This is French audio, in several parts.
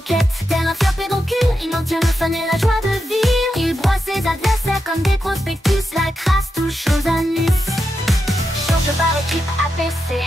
quête Tel un fier pédoncule, il en tient le fun et la joie de vivre. Il broie ses adversaires comme des prospectus. La crasse touche choses anus. Champion par équipe APC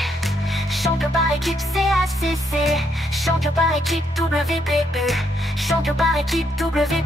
Champion par équipe CACC Champion par équipe WPE Champion par équipe WPE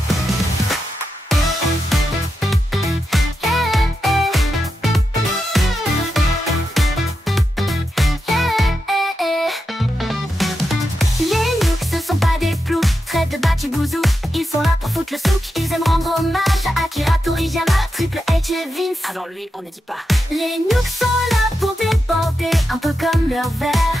bouzou Ils sont là pour foutre le souk, ils aiment rendre hommage à Akira Toriyama, Triple H et Vince. Alors lui, on ne dit pas. Les nooks sont là pour déborder, un peu comme leur verre.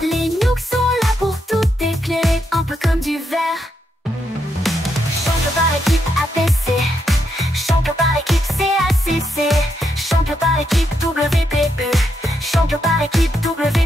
Les nooks sont là pour tout éclairer, un peu comme du verre. Champion par équipe APC Champion par équipe CACC Champion par équipe WPE Champion par équipe WPE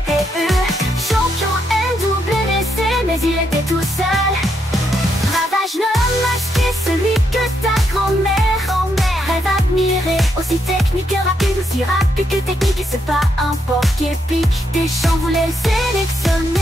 technique que rapide Aussi rapide que technique c'est pas un porc qui est pique. Des gens voulaient le sélectionner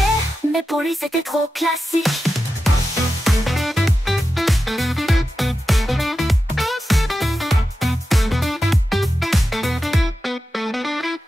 Mais pour lui c'était trop classique.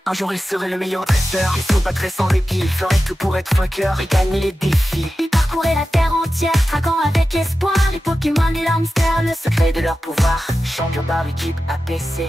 Un jour il serait le meilleur dresseur. Il se battrait sans répit Il ferait tout pour être vainqueur et gagner les défis. Il parcourait la terre entière, traquant avec espoir. Les Pokémon et l'hamster, le secret de leur pouvoir. Champion par équipe APC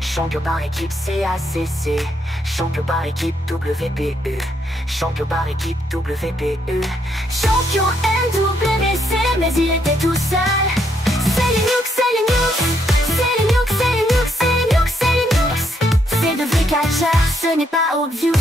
Champion par équipe CACC Champion par équipe WPE Champion par équipe WPE Champion NWC, mais il était tout seul. C'est les Nooks, c'est les Nooks, c'est les Nooks, c'est les Nooks, c'est les Nooks, c'est les Nooks. C'est de vrais ce n'est pas obvious.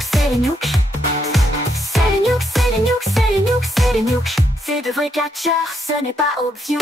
C'est les Nooks, c'est les Nooks. C'est de vrais catcheurs, ce n'est pas obvious.